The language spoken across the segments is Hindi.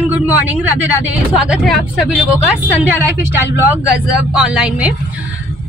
Everyone good morning Radhe Radhe, स्वागत है आप सभी लोगों का Sandhya lifestyle blog Gajab online में।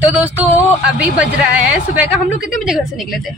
तो दोस्तों, अभी बज रहा है सुबह का। हम लोग कितने बजे घर से निकले थे?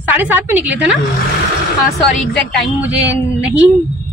साढ़े सात पे निकले थे ना? हाँ सॉरी एग्जैक्ट टाइम मुझे नहीं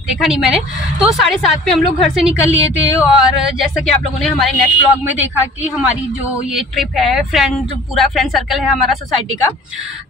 देखा नहीं मैंने। तो साढ़े सात पे हम लोग घर से निकल लिए थे और जैसा कि आप लोगों ने हमारे नेक्स्ट ब्लॉग में देखा कि हमारी जो ये ट्रिप है फ्रेंड पूरा फ्रेंड सर्कल है हमारा सोसाइटी का।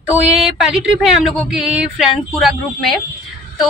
तो ये पहली ट्रिप है हम लोगों की फ्रेंड पूरा ग्रुप में। तो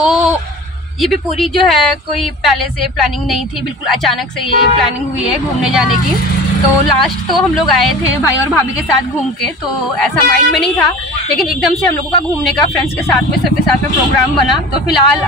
ये भी पूरी जो है कोई पहले से प्लानिंग नहीं थी, बिल्कुल अचानक से ये प्लानिंग हुई है घूमने जाने की। तो लास्ट तो हम लोग आए थे भाई और भाभी के साथ घूम के तो ऐसा माइंड में नहीं था। लेकिन एकदम से हम लोगों का घूमने का फ्रेंड्स के साथ में, सबके साथ में प्रोग्राम बना। तो फ़िलहाल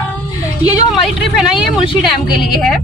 ये जो हमारी ट्रिप है ना, ये मुंशी डैम के लिए है।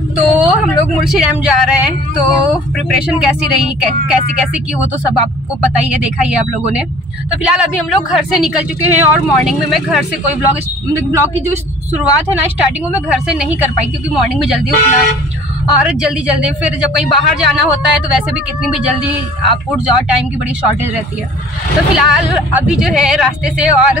तो हम लोग मुंशी डैम जा रहे हैं। तो प्रिपरेशन कैसी रही? कै, कैसी कैसी की वो तो सब आपको पता ही है देखा ही है आप लोगों ने। तो फ़िलहाल अभी हम लोग घर से निकल चुके हैं और मॉर्निंग में मैं घर से कोई ब्लॉग ब्लॉग की जो शुरुआत है ना स्टार्टिंग में मैं घर से नहीं कर पाई क्योंकि मॉर्निंग में जल्दी उठना और जल्दी जल्दी फिर जब कहीं बाहर जाना होता है तो वैसे भी कितनी भी जल्दी आप उठ जाओ टाइम की बड़ी शॉर्टेज रहती है। तो फ़िलहाल अभी जो है रास्ते से और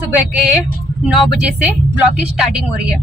सुबह के नौ बजे से ब्लॉग की स्टार्टिंग हो रही है।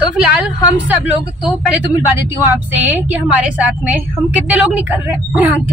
तो फ़िलहाल हम सब लोग तो पहले तो मिलवा देती हूँ आपसे कि हमारे साथ में हम कितने लोग निकल रहे हैं,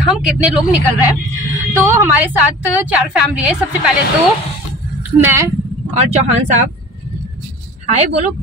हम कितने लोग निकल रहे हैं। तो हमारे साथ चार फैमिली है। सबसे पहले तो मैं और चौहान साहब। हाय, बोलो।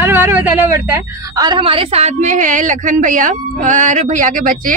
हर बार बताना पड़ता है। और हमारे साथ में है लखन भैया और भैया के बच्चे,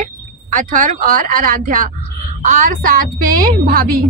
अथर्व और आराध्या। और साथ में भाभी।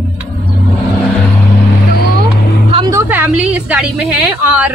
फैमिली इस गाड़ी में है और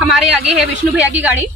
हमारे आगे है विष्णु भैया की गाड़ी।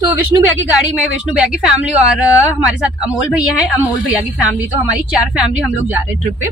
तो विष्णु भैया की गाड़ी में विष्णु भैया की फैमिली और हमारे साथ अमोल भैया हैं। अमोल भैया की फैमिली तो हमारी चार फैमिली हम लोग जा रहे हैं ट्रिप पे।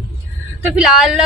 तो फ़िलहाल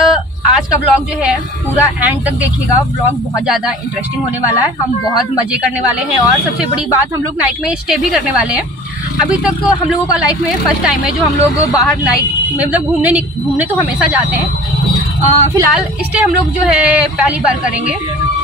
आज का ब्लॉग जो है, पूरा एंड तक देखिएगा। ब्लॉग बहुत ज़्यादा इंटरेस्टिंग होने वाला है। हम बहुत मज़े करने वाले हैं और सबसे बड़ी बात हम लोग नाइट में स्टे भी करने वाले हैं। अभी तक हम लोगों का लाइफ में फ़र्स्ट टाइम है, जो हम लोग बाहर नाइट में मतलब घूमने घूमने तो हमेशा जाते हैं। फ़िलहाल स्टे हम लोग जो है पहली बार करेंगे।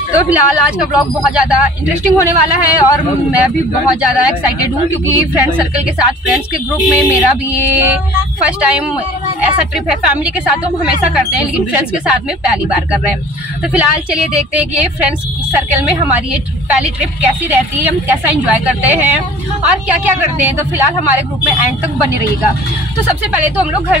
तो फ़िलहाल आज का ब्लॉग बहुत ज़्यादा इंटरेस्टिंग होने वाला है और मैं भी बहुत ज़्यादा एक्साइटेड हूँ, क्योंकि फ्रेंड सर्कल के साथ फ्रेंड्स के ग्रुप में मेरा भी ये फ़र्स्ट टाइम ऐसा ट्रिप है। फैमिली के साथ तो हम हमेशा करते हैं, लेकिन फ्रेंड्स के साथ में पहली बार कर रहे हैं। तो फ़िलहाल चलिए देखते हैं कि ये फ्रेंड्स सर्कल में हमारी ये पहली ट्रिप कैसी रहती है हम कैसा इंजॉय करते हैं और क्या क्या करते हैं तो फ़िलहाल हमारे ग्रुप में एंड तक बने रहिएगा। तो सबसे पहले तो हम लोग घर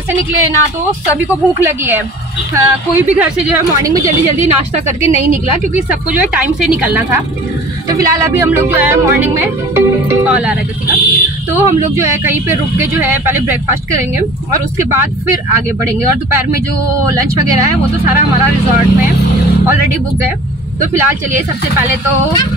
से निकले ना तो सभी को भूख लगी है। आ, कोई भी घर से जो है मॉर्निंग में जल्दी जल्दी नाश्ता करके नहीं निकला क्योंकि सबको जो है टाइम से निकलना था। तो फ़िलहाल अभी हम लोग जो है मॉर्निंग में कॉल आ रहा है किसी का। तो हम लोग जो है कहीं पे रुक के जो है पहले ब्रेकफास्ट करेंगे और उसके बाद फिर आगे बढ़ेंगे। और दोपहर में जो लंच वगैरह है वो तो सारा हमारा रिजॉर्ट में ऑलरेडी बुक है। तो फ़िलहाल चलिए, सबसे पहले तो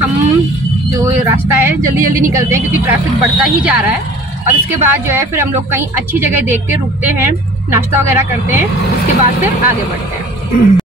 हम जो रास्ता है, जल्दी जल्दी निकलते हैं, क्योंकि ट्रैफ़िक बढ़ता ही जा रहा है। और उसके बाद जो है, फिर हम लोग कहीं अच्छी जगह देख के रुकते हैं, नाश्ता वगैरह करते हैं, उसके बाद फिर आगे बढ़ते हैं।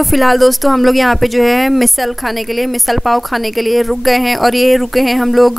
तो फ़िलहाल दोस्तों हम लोग यहाँ पे जो है मिसल खाने के लिए, मिसल पाव खाने के लिए रुक गए हैं और ये रुके हैं हम लोग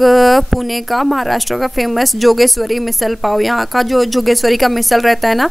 पुणे का, महाराष्ट्र का फ़ेमस जोगेश्वरी मिसल पाव। यहाँ का जो जोगेश्वरी का मिसल रहता है ना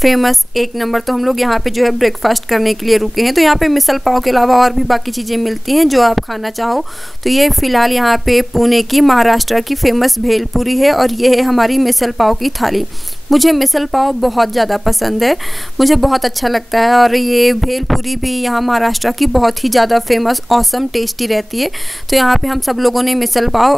फ़ेमस एक नंबर तो हम लोग यहाँ पे जो है ब्रेकफास्ट करने के लिए रुके हैं। तो यहाँ पे मिसल पाव के अलावा और भी बाकी चीज़ें मिलती हैं जो आप खाना चाहो। तो ये फ़िलहाल यहाँ पे पुणे की, महाराष्ट्र की फ़ेमस भेलपुरी है और ये है हमारी मिसल पाव की थाली। मुझे मिसल पाव बहुत ज़्यादा पसंद है। मुझे बहुत अच्छा लगता है और ये भेलपुरी भी यहाँ महाराष्ट्र की बहुत ही ज़्यादा फ़ेमस औसम टेस्टी रहती है। तो यहाँ पे हम सब लोगों ने मिसल पाव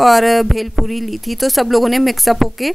और भेलपुरी ली थी। तो सब लोगों ने मिक्सअप होके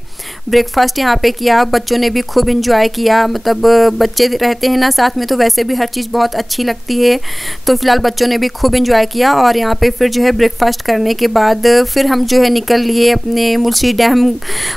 ब्रेकफास्ट यहाँ पे किया। बच्चों ने भी खूब इंजॉय किया। मतलब बच्चे रहते हैं ना साथ में तो वैसे भी हर चीज़ बहुत अच्छी लगती है। तो फ़िलहाल बच्चों ने भी खूब इंजॉय किया और यहाँ पर फिर जो है ब्रेकफास्ट करने के बाद फिर हम जो है निकल लिए अपने मुलसी डैम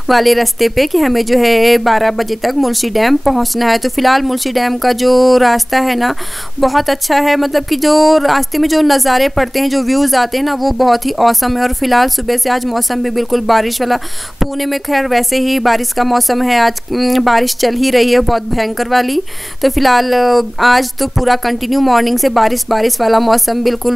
वाले रास्ते पर कि हमें जो है बारह बजे तक मुलसी डैम पहुँचना है। तो फ़िलहाल मुलसी डैम का जो रास्ता है ना, बहुत अच्छा है। मतलब कि जो रास्ते में जो नज़ारे पड़ते हैं, जो व्यूज़ आते हैं ना, वो बहुत ही औसम है। और फ़िलहाल सुबह से आज मौसम भी बिल्कुल बारिश वाला, पुणे में खैर वैसे ही बारिश का मौसम है। आज बारिश चल ही रही है, बहुत भयंकर वाली। तो फ़िलहाल, आज तो पूरा कंटिन्यू मॉर्निंग से बारिश बारिश वाला मौसम बिल्कुल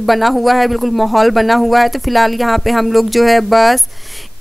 बना हुआ है, बिल्कुल माहौल बना हुआ है। तो फ़िलहाल यहाँ पे हम लोग जो है, बस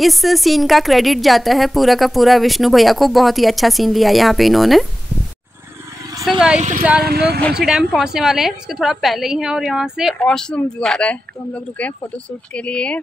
इस सीन का क्रेडिट जाता है पूरा का पूरा विष्णु भैया को। बहुत ही अच्छा सीन लिया यहाँ पे इन्होंने। सो आई तो चार हम लोग मुंशी डैम पहुँचने वाले हैं। उसके थोड़ा पहले ही हैं और यहाँ से औसम व्यू आ रहा है। तो हम लोग रुके हैं फ़ोटोशूट के लिए।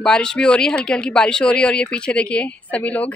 बारिश भी हो रही है हल्की हल्की बारिश हो रही है और ये पीछे देखिए सभी लोग।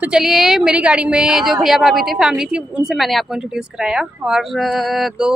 तो चलिए मेरी गाड़ी में जो भैया भाभी थे फैमिली थी उनसे मैंने आपको इंट्रोड्यूस कराया और दो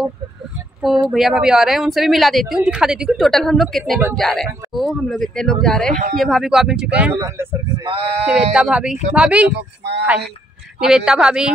वो भैया भाभी और हैं उनसे भी मिला देती हूँ दिखा देती हूँ कि टोटल हम लोग कितने लोग जा रहे हैं। तो हम लोग इतने लोग जा रहे हैं। ये भाभी को आप मिल चुके हैं। निवेदिता भाभी। भाभी। हाय निवेदिता भाभी।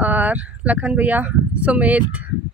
और लखन भैया सुमित।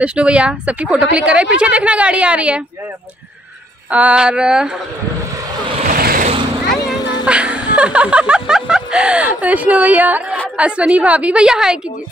विष्णु भैया सबकी फ़ोटो क्लिक कर रहे पीछे देखना गाड़ी आ रही है। और विष्णु भैया अश्वनी भाभी भैया हाय कीजिए।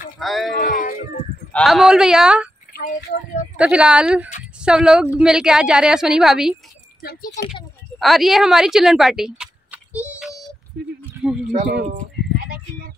अमोल भैया तो फ़िलहाल सब लोग मिल के आज जा रहे हैं अश्वनी भाभी। और ये हमारी चिल्ड्रन पार्टी।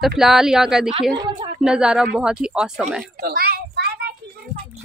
तो फ़िलहाल यहाँ का देखिए नज़ारा बहुत ही औसम है।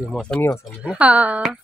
मौसम ही मौसम है हाँ।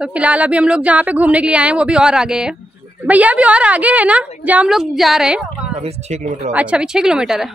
तो फ़िलहाल अभी हम लोग जहाँ पे घूमने के लिए आए हैं वो भी और आगे है। भैया अभी और आगे है ना जहाँ हम लोग जा रहे हैं? अभी छह किलोमीटर अच्छा अभी छः किलोमीटर है।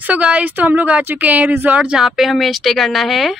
सो so गाइस तो हम लोग आ चुके हैं रिजॉर्ट जहाँ पे हमें स्टे करना है।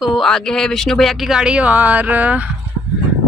तो आगे है विष्णु भैया की गाड़ी और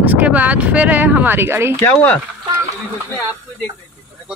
उसके बाद फिर है हमारी गाड़ी। क्या हुआ?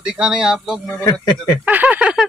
को दिखा नहीं आप लोग मैं बोला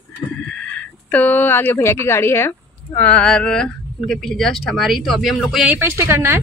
तो आगे भैया की गाड़ी है और उनके पीछे जस्ट हमारी तो अभी हम लोग को यहीं पे स्टे करना है।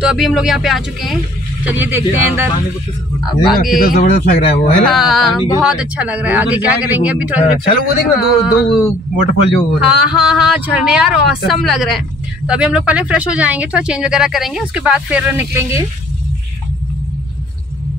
तो अभी हम लोग यहाँ पे आ चुके हैं। चलिए देखते हैं अंदर। अब आगे ज़बरदस्त लग रहा है वो है ना? हाँ बहुत अच्छा लग रहा है। आगे क्या करेंगे? अभी थोड़ा चलो वो देखना दो दो वाटरफॉल जो हाँ हाँ। हाँ झरने यार औसम लग रहे हैं। तो अभी हम लोग पहले फ्रेश हो जाएँगे थोड़ा चेंज वगैरह करेंगे उसके बाद फिर निकलेंगे।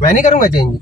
मैं नहीं करूँगा चेंज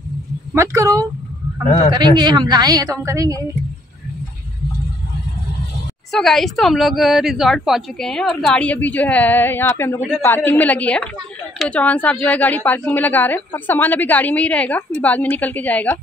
मत करो। हम तो हाँ, करेंगे हम लाए हैं तो हम करेंगे। सो so गाइस तो हम लोग रिजॉर्ट पहुँच चुके हैं और गाड़ी अभी जो है यहाँ पे हम लोगों की पार्किंग में लगी है। तो चौहान साहब जो है गाड़ी पार्किंग में लगा रहे हैं। और सामान अभी गाड़ी में ही रहेगा अभी बाद में निकल के जाएगा।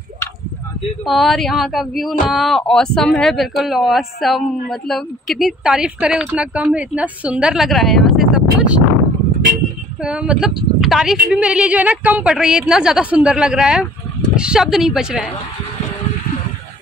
और यहाँ का व्यू ना औसम है बिल्कुल औसम मतलब कितनी तारीफ़ करे उतना कम है इतना सुंदर लग रहा है यहाँ से सब कुछ। अ, मतलब तारीफ़ भी मेरे लिए जो है ना कम पड़ रही है इतना ज़्यादा सुंदर लग रहा है। शब्द नहीं बच रहे हैं।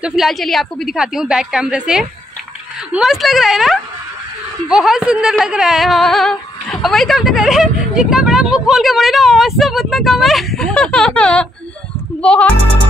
तो फ़िलहाल चलिए आपको भी दिखाती हूँ बैक कैमरे से। मस्त लग रहा है ना? बहुत सुंदर लग रहा है हाँ अब वही तो हम तो कह रहे हैं, जितना बड़ा मुँह खोल के बोले ना औसम उतना कम है। बहुत।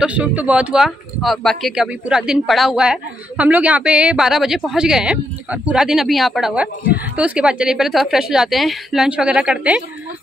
तो फ़ोटो शूट तो बहुत हुआ और बाकी का अभी पूरा दिन पड़ा हुआ है। हम लोग यहाँ पे 12 बजे पहुँच गए हैं और पूरा दिन अभी यहाँ पड़ा हुआ है। तो उसके बाद चलिए पहले थोड़ा फ्रेश हो जाते हैं लंच वगैरह करते हैं।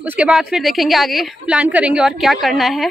उसके बाद फिर देखेंगे आगे प्लान करेंगे और क्या करना है।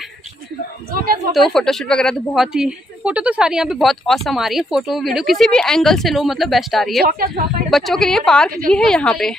तो फोटोशूट वगैरह तो बहुत ही फ़ोटो तो सारी यहाँ पे बहुत औसम आ रही है। फ़ोटो वीडियो किसी भी एंगल से लो मतलब बेस्ट आ रही है। बच्चों के लिए पार्क भी है यहाँ पे।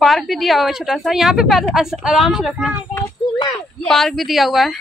पार्क भी दिया हुआ है छोटा सा। यहाँ पे पैर आराम से रखना। पार्क भी दिया हुआ है।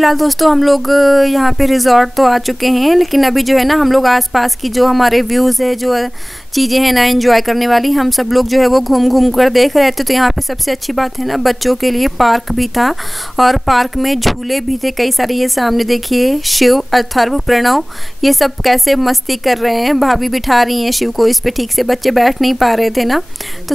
फ़िलहाल दोस्तों हम लोग यहाँ पे रिजॉर्ट तो आ चुके हैं, लेकिन अभी जो है ना, हम लोग आसपास की जो हमारे व्यूज़ है, जो चीज़ें हैं ना एंजॉय करने वाली, हम सब लोग जो है वो घूम घूम कर देख रहे थे तो यहाँ पे सबसे अच्छी बात है ना, बच्चों के लिए पार्क भी था, और पार्क में झूले भी थे कई सारे, ये सामने देखिए, शिव, अथर्व, प्रणव, ये सब कैसे मस्ती कर रहे हैं, भाभी बिठा रही हैं शिव को, इस पे ठीक से बच्चे बैठ नहीं पा रहे थे ना तो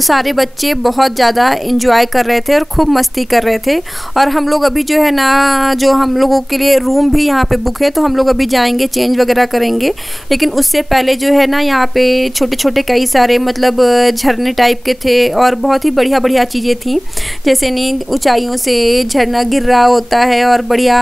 सारे बच्चे बहुत ज़्यादा इंजॉय कर रहे थे और खूब मस्ती कर रहे थे, और हम लोग अभी जो है ना, जो हम लोगों के लिए रूम भी यहाँ पे बुक है तो हम लोग अभी जाएँगे चेंज वगैरह करेंगे। लेकिन उससे पहले जो है ना, यहाँ पे छोटे छोटे कई सारे मतलब झरने टाइप के थे और बहुत ही बढ़िया बढ़िया चीज़ें थी। जैसे नहीं, ऊँचाइयों से झरना गिर रहा होता है और बढ़िया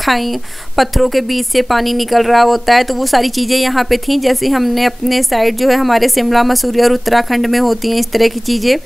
खाई पत्थरों के बीच से पानी निकल रहा होता है तो वो सारी चीज़ें यहाँ पे थी। जैसे हमने अपने साइड जो है हमारे शिमला, मसूरी और उत्तराखंड में होती हैं इस तरह की चीज़ें।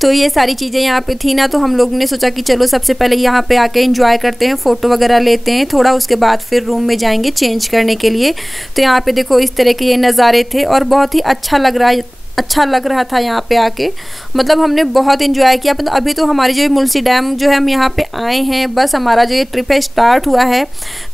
तो ये सारी चीज़ें यहाँ पे थी ना तो हम लोग ने सोचा कि चलो सबसे पहले यहाँ पे आके इंजॉय करते हैं फ़ोटो वगैरह लेते हैं, थोड़ा उसके बाद फिर रूम में जाएँगे चेंज करने के लिए। तो यहाँ पर देखो इस तरह के ये नज़ारे थे और बहुत ही अच्छा लग रहा है। अच्छा लग रहा था यहाँ पे आके। मतलब हमने बहुत इन्जॉय किया। मतलब अभी तो हमारी जो मुलसी डैम जो है, हम यहाँ पे आए हैं। बस हमारा जो ये ट्रिप है स्टार्ट हुआ है।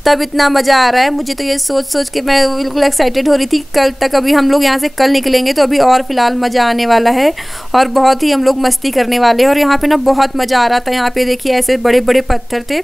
तब इतना मज़ा आ रहा है। मुझे तो ये सोच सोच के मैं बिल्कुल एक्साइटेड हो रही थी। कल तक अभी हम लोग यहाँ से कल निकलेंगे तो अभी और फ़िलहाल मज़ा आने वाला है और बहुत ही हम लोग मस्ती करने वाले हैं। और यहाँ पर ना बहुत मज़ा आ रहा था। यहाँ पर देखिए ऐसे बड़े बड़े पत्थर थे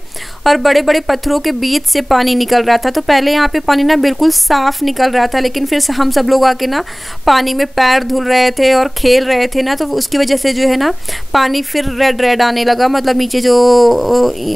और बड़े बड़े पत्थरों के बीच से पानी निकल रहा था। तो पहले यहाँ पर पानी ना बिल्कुल साफ़ निकल रहा था, लेकिन फिर हम सब लोग आके ना पानी में पैर धुल रहे थे और खेल रहे थे ना तो उसकी वजह से जो है ना, पानी फिर रेड रेड आने लगा। मतलब नीचे जो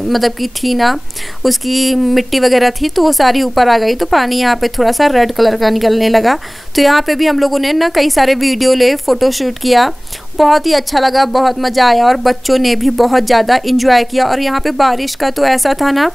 मतलब की थी ना, उसकी मिट्टी वगैरह थी तो वो सारी ऊपर आ गई। तो पानी यहाँ पे थोड़ा सा रेड कलर का निकलने लगा। तो यहाँ पे भी हम लोगों ने ना कई सारे वीडियो ले फ़ोटो शूट किया। बहुत ही अच्छा लगा, बहुत मज़ा आया और बच्चों ने भी बहुत ज़्यादा इंजॉय किया। और यहाँ पे बारिश का तो ऐसा था ना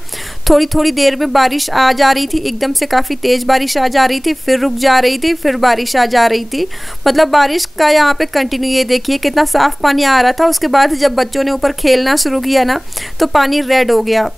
थोड़ी थोड़ी देर में बारिश आ जा रही थी, एकदम से काफ़ी तेज़ बारिश आ जा रही थी, फिर रुक जा रही थी, फिर बारिश आ जा रही थी। मतलब बारिश का यहाँ पे कंटिन्यू ये देखिए कितना साफ़ पानी आ रहा था, उसके बाद जब बच्चों ने ऊपर खेलना शुरू किया ना तो पानी रेड हो गया।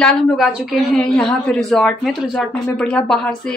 फ़िलहाल हम लोग आ चुके हैं यहाँ पे रिजॉर्ट में। तो रिजॉर्ट में हमें बढ़िया बाहर से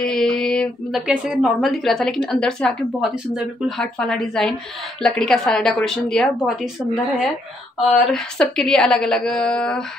मतलब कैसे नॉर्मल दिख रहा था, लेकिन अंदर से आके बहुत ही सुंदर, बिल्कुल हट वाला डिज़ाइन लकड़ी का सारा डेकोरेशन दिया। बहुत ही सुंदर है और सबके लिए अलग अलग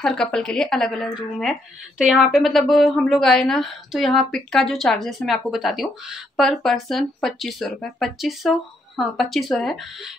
हर कपल के लिए अलग अलग रूम है। तो यहाँ पे मतलब हम लोग आए ना तो यहाँ पिक का जो चार्जेस है मैं आपको बताती हूँ। पर पर्सन पच्चीस सौ रुपये पच्चीस सौ हाँ पच्चीस सौ है।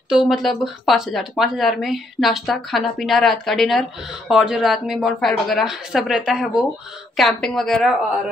तो मतलब पाँच हज़ार तो पाँच हज़ार में नाश्ता, खाना पीना, रात का डिनर और जो रात में बॉनफायर वगैरह सब रहता है वो कैंपिंग वगैरह और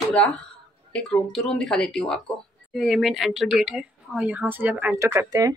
पूरा एक रूम तो रूम दिखा देती हूँ आपको। ये मेन एंटर गेट है और यहाँ से जब एंटर करते हैं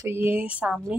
तो ये सामने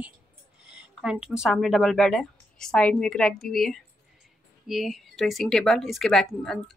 एंटर सामने डबल बेड है। साइड में एक रैक दी हुई है। ये ड्रेसिंग टेबल इसके बैक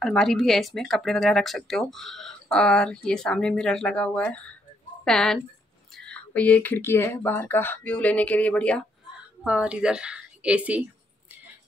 अलमारी भी है इसमें, कपड़े वगैरह रख सकते हो। और ये सामने मिरर लगा हुआ है। फ़ैन। और ये खिड़की है बाहर का, व्यू लेने के लिए बढ़िया। और इधर एसी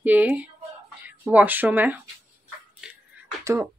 ये वॉशरूम है। तो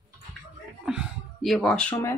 ये वॉशरूम है।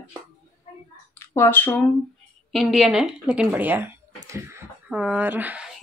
वॉशरूम इंडियन है, लेकिन बढ़िया है। और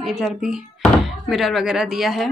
इधर भी मिरर वगैरह दिया है।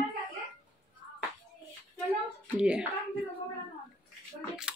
ये।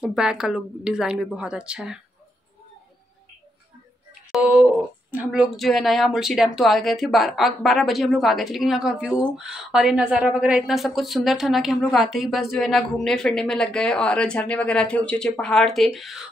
बैक का लुक डिज़ाइन भी बहुत अच्छा है। तो हम लोग जो है ना यहाँ मुलशी डैम तो आ गए थे। बारह बारह बजे हम लोग आ गए थे, लेकिन यहाँ का व्यू और ये नज़ारा वगैरह इतना सब कुछ सुंदर था ना कि हम लोग आते ही बस जो है ना घूमने फिरने में लग गए और झरने वगैरह थे ऊँचे ऊँचे पहाड़ थे,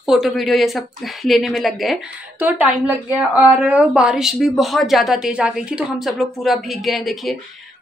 फ़ोटो, वीडियो ये सब लेने में लग गए। तो टाइम लग गया और बारिश भी बहुत ज़्यादा तेज़ आ गई थी तो हम सब लोग पूरा भीग गए देखिए,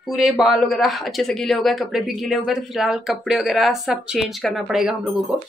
पूरे बाल वगैरह अच्छे से गीले हो गए, कपड़े भी गीले हो गए तो फ़िलहाल कपड़े वगैरह सब चेंज करना पड़ेगा हम लोगों को।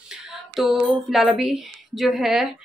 तो फ़िलहाल अभी जो है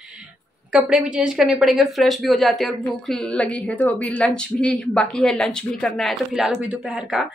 कपड़े भी चेंज करने पड़ेंगे और फ्रेश भी हो जाते हैं और भूख लगी है तो अभी लंच भी बाकी है लंच भी करना है। तो फ़िलहाल अभी दोपहर का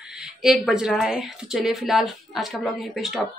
एक बज रहा है तो चलिए फ़िलहाल आज का ब्लॉग यहीं पे स्टॉप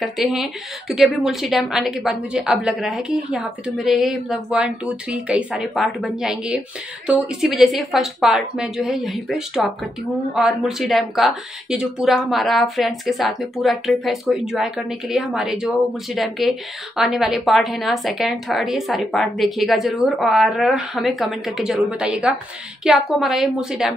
करते हैं। क्योंकि अभी मुलसी डैम आने के बाद मुझे अब लग रहा है कि यहाँ पे तो मेरे मतलब वन टू थ्री कई सारे पार्ट बन जाएँगे। तो इसी वजह से फ़र्स्ट पार्ट मैं जो है यहीं पे स्टॉप करती हूँ। और मुलसी डैम का ये जो पूरा हमारा फ्रेंड्स के साथ में पूरा ट्रिप है, इसको इंजॉय करने के लिए हमारे जो मुलसी डैम के आने वाले पार्ट है ना सेकेंड थर्ड ये सारे पार्ट देखिएगा ज़रूर। और हमें कमेंट करके ज़रूर बताइएगा कि आपको हमारा ये मुलसी डैम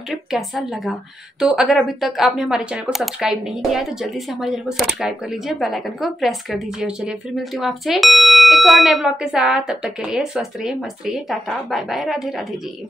ट्रिप कैसा लगा। तो अगर अभी तक आपने हमारे चैनल को सब्सक्राइब नहीं किया है तो जल्दी से हमारे चैनल को सब्सक्राइब कर लीजिए बेलाइकन आइकन को प्रेस कर दीजिए और चलिए फिर मिलती हूँ आपसे एक और नए ब्लॉग के साथ। तब तक के लिए स्वस्थ रहिए, मस्त रहिए। Tata bye bye Radhe Radhe ji.